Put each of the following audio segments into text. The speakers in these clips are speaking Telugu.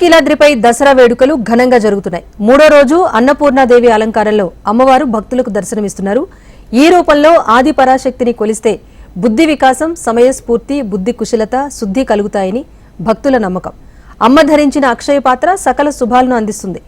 కీలాద్రిపై దసరా వేడుకలు ఘనంగా జరుగుతున్నాయి. మూడో రోజు అన్నపూర్ణాదేవి అలంకారంలో అమ్మవారు భక్తులకు దర్శనమిస్తున్నారు. ఈ రూపంలో ఆది పరాశక్తిని కొలిస్తే బుద్ధి వికాసం సమయస్ఫూర్తి బుద్ధి కుశలత శుద్ధి కలుగుతాయని భక్తుల నమ్మకం. అమ్మ ధరించిన అక్షయ పాత్ర సకల శుభాలను అందిస్తుంది.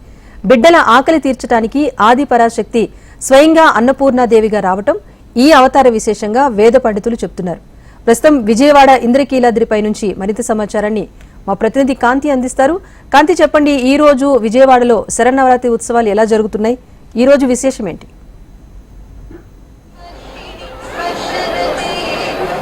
బిడ్డల ఆకలి తీర్చడానికి ఆది పరాశక్తి స్వయంగా అన్నపూర్ణాదేవిగా రావటం ఈ అవతార విశేషంగా వేద పండితులు చెప్తున్నారు. ప్రస్తుతం విజయవాడ ఇంద్రకీలాద్రిపై నుంచి మరింత సమాచారాన్ని మా ప్రతినిధి కాంతి అందిస్తారు. కాంతి చెప్పండి ఈ రోజు విజయవాడలో శరన్నవరాత్రి ఉత్సవాలు ఎలా జరుగుతున్నాయి? ఈ రోజు విశేషం ఏంటి?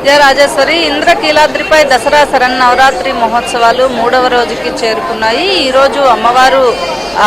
జయ రాజేశ్వరి ఇంద్రకీలాద్రిపై దసరా శరన్నవరాత్రి మహోత్సవాలు మూడవ రోజుకి చేరుకున్నాయి. ఈరోజు అమ్మవారు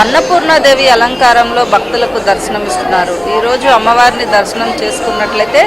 అన్నపూర్ణాదేవి అలంకారంలో భక్తులకు దర్శనమిస్తున్నారు. ఈరోజు అమ్మవారిని దర్శనం చేసుకున్నట్లయితే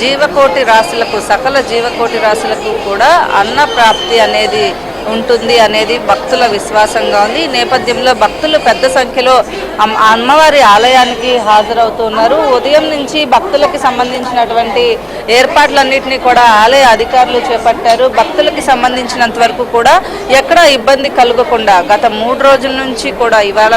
జీవకోటి రాశులకు సకల జీవకోటి రాశులకు కూడా అన్న ప్రాప్తి అనేది ఉంటుంది అనేది భక్తుల విశ్వాసంగా ఉంది. ఈ నేపథ్యంలో భక్తులు పెద్ద సంఖ్యలో అమ్- అమ్మవారి ఆలయానికి హాజరవుతున్నారు ఉదయం నుంచి భక్తులకి సంబంధించినటువంటి ఏర్పాట్లన్నింటినీ కూడా ఆలయ అధికారులు చేపట్టారు. భక్తులకి సంబంధించినంత వరకు కూడా ఎక్కడ ఇబ్బంది కలగకుండా గత మూడు రోజుల నుంచి కూడా ఇవాళ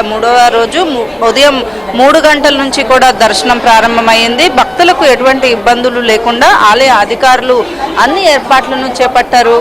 మూడవ రోజు ఉదయం మూడు గంటల నుంచి కూడా దర్శనం ప్రారంభమైంది. భక్తులకు ఎటువంటి ఇబ్బందులు లేకుండా ఆలయ అధికారులు అన్ని ఏర్పాట్లను చేపట్టారు.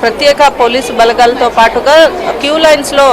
ప్రత్యేక పోలీసు బలగాలతో పాటుగా క్యూ లైన్స్లో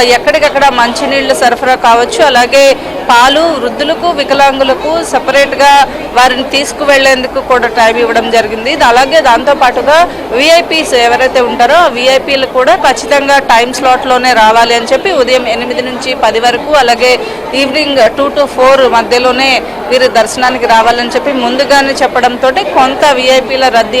ఎక్కడికక్కడ మంచినీళ్ళు సరఫరా కావచ్చు. అలాగే పాలు వృద్ధులకు వికలాంగులకు సపరేట్గా వారిని తీసుకువెళ్ళేందుకు కూడా టైం ఇవ్వడం జరిగింది. ఇది అలాగే దాంతో పాటుగా విఐపీస్ ఎవరైతే ఉంటారో విఐపీలు కూడా ఖచ్చితంగా టైం స్లాట్లోనే రావాలి అని చెప్పి ఉదయం ఎనిమిది నుంచి పది వరకు అలాగే ఈవినింగ్ టూ టు ఫోర్ మధ్యలోనే వీరు దర్శనానికి రావాలని చెప్పి ముందుగానే చెప్పడంతో కొంత విఐపీల రద్దీ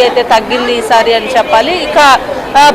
అయితే తగ్గింది ఈసారి అని చెప్పాలి. ఇక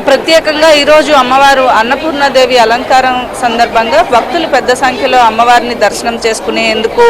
ప్రత్యేకంగా ఈరోజు అమ్మవారు అన్నపూర్ణాదేవి అలంకారం సందర్భంగా భక్తులు పెద్ద సంఖ్యలో అమ్మవారిని దర్శనం చేసుకునేందుకు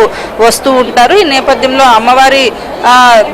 వస్తూ ఉంటారు. ఈ నేపథ్యంలో అమ్మవారి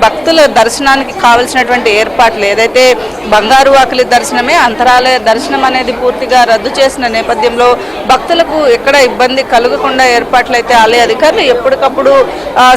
భక్తుల దర్శనానికి కావలసినటువంటి ఏర్పాట్లు ఏదైతే బంగారు వాకిలి దర్శనమే అంతరాలయ దర్శనం అనేది పూర్తిగా రద్దు చేసిన నేపథ్యంలో భక్తులకు ఎక్కడ ఇబ్బంది కలగకుండా ఏర్పాట్లు అయితే ఆలయ అధికారులు ఎప్పటికప్పుడు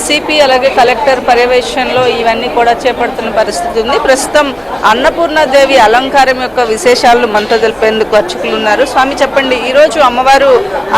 సిపి అలాగే కలెక్టర్ పర్యవేక్షణలో ఇవన్నీ కూడా చేపడుతున్న పరిస్థితి ఉంది. ప్రస్తుతం అన్నపూర్ణాదేవి అలంకారం యొక్క విశేషాలను మనతో తెలిపేందుకు అర్చకులు ఉన్నారు. స్వామి చెప్పండి ఈరోజు అమ్మవారు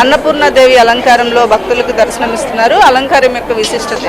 అన్నపూర్ణాదేవి అలంకారంలో భక్తులకు దర్శనమిస్తున్నారు. అలంకారం యొక్క విశిష్టత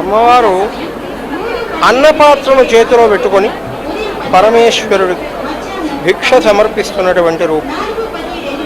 అమ్మవారు అన్నపాత్రను చేతిలో పెట్టుకొని పరమేశ్వరుడు భిక్ష సమర్పిస్తున్నటువంటి రూపం.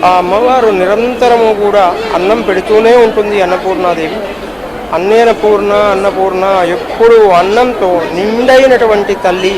ఆ అమ్మవారు నిరంతరము కూడా అన్నం పెడుతూనే ఉంటుంది అన్నపూర్ణాదేవి. అన్నేనపూర్ణ అన్నపూర్ణ ఎప్పుడు అన్నంతో నిండైనటువంటి తల్లి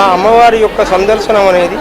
ఆ అమ్మవారి యొక్క సందర్శనం అనేది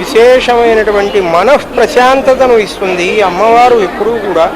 విశేషమైనటువంటి మనఃప్రశాంతతను ఇస్తుంది. అమ్మవారు ఎప్పుడూ కూడా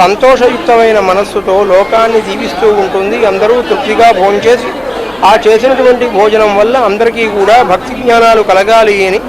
సంతోషయుక్తమైన మనస్సుతో లోకాన్ని జీవిస్తూ ఉంటుంది. అందరూ తృప్తిగా భోంచేసి ఆ చేసినటువంటి భోజనం వల్ల అందరికీ కూడా భక్తి జ్ఞానాలు కలగాలి అని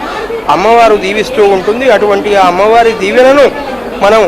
అమ్మవారు దీవిస్తూ ఉంటుంది. అటువంటి ఆ అమ్మవారి దీవెనను మనం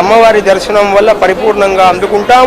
అమ్మవారి దర్శనం వల్ల పరిపూర్ణంగా అందుకుంటాం.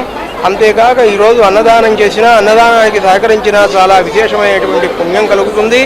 అంతేకాక ఈరోజు అన్నదానం చేసినా అన్నదానానికి సహకరించినా చాలా విశేషమైనటువంటి పుణ్యం కలుగుతుంది.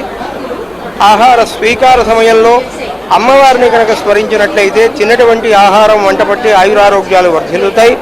ఆహార స్వీకార సమయంలో అమ్మవారిని కనుక స్మరించినట్లయితే చిన్నటువంటి ఆహారం వంటపట్టి ఆయురారోగ్యాలు వర్ధిల్లుతాయి.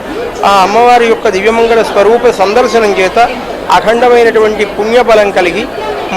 ఆ అమ్మవారి యొక్క దివ్యమంగళ స్వరూప సందర్శనం చేత అఖండమైనటువంటి పుణ్యబలం కలిగి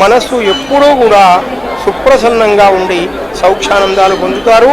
మనస్సు ఎప్పుడూ కూడా సుప్రసన్నంగా ఉండి సౌఖ్యానందాలు పొందుతారు.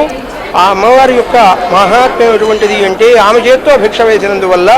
ఆ అమ్మవారి యొక్క మహాత్మ్యం ఎటువంటిది అంటే ఆమె చేత్తో భిక్ష వేసినందువల్ల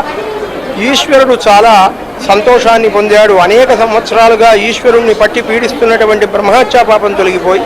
ఈశ్వరుడు చాలా సంతోషాన్ని పొందాడు. అనేక సంవత్సరాలుగా ఈశ్వరుణ్ణి పట్టి పీడిస్తున్నటువంటి బ్రహ్మహత్యా పాపం తొలగిపోయి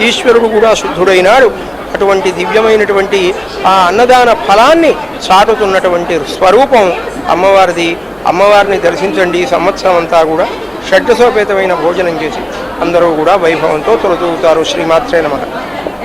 ఈశ్వరుడు కూడా శుద్ధుడైనాడు. అటువంటి దివ్యమైనటువంటి ఆ అన్నదాన ఫలాన్ని చాటుతున్నటువంటి స్వరూపం అమ్మవారిది. అమ్మవారిని దర్శించండి. సంవత్సరం అంతా కూడా షడ్డసోపేతమైన భోజనం చేసి అందరూ కూడా వైభవంతో తొలతూగుతారు. శ్రీమాత్రే నమ.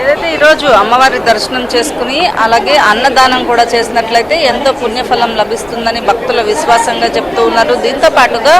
ఏదైతే ఈరోజు అమ్మవారి దర్శనం చేసుకుని అలాగే అన్నదానం కూడా చేసినట్లయితే ఎంతో పుణ్యఫలం లభిస్తుందని భక్తుల విశ్వాసంగా చెప్తూ ఉన్నారు. దీంతో పాటుగా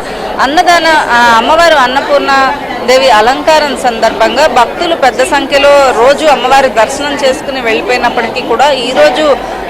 అన్నదాన అమ్మవారు అన్నపూర్ణ దేవి అలంకారం సందర్భంగా భక్తులు పెద్ద సంఖ్యలో రోజు అమ్మవారి దర్శనం చేసుకుని వెళ్ళిపోయినప్పటికీ కూడా ఈరోజు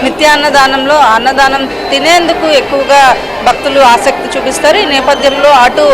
నిత్య నిత్యాన్నదానంలో అన్నదానం తినేందుకు ఎక్కువగా భక్తులు ఆసక్తి చూపిస్తారు. ఈ నేపథ్యంలో అటు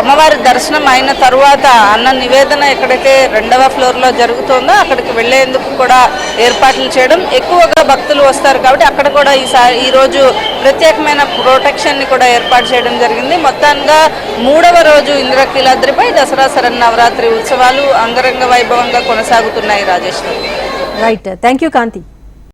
అమ్మవారి దర్శనం అయిన తరువాత అన్న నివేదన ఎక్కడైతే రెండవ ఫ్లోర్లో జరుగుతుందో అక్కడికి వెళ్ళేందుకు కూడా ఏర్పాట్లు చేయడం ఎక్కువగా భక్తులు వస్తారు కాబట్టి అక్కడ కూడా ఈసారి ఈ రోజు ప్రత్యేకమైన ప్రొటెక్షన్ని కూడా ఏర్పాటు చేయడం జరిగింది. మొత్తంగా మూడవ రోజు ఇంద్రకీలాద్రిపై దసరా శరన్నవరాత్రి ఉత్సవాలు అంగరంగ వైభవంగా కొనసాగుతున్నాయి Rajeshwari right thank you Kanthi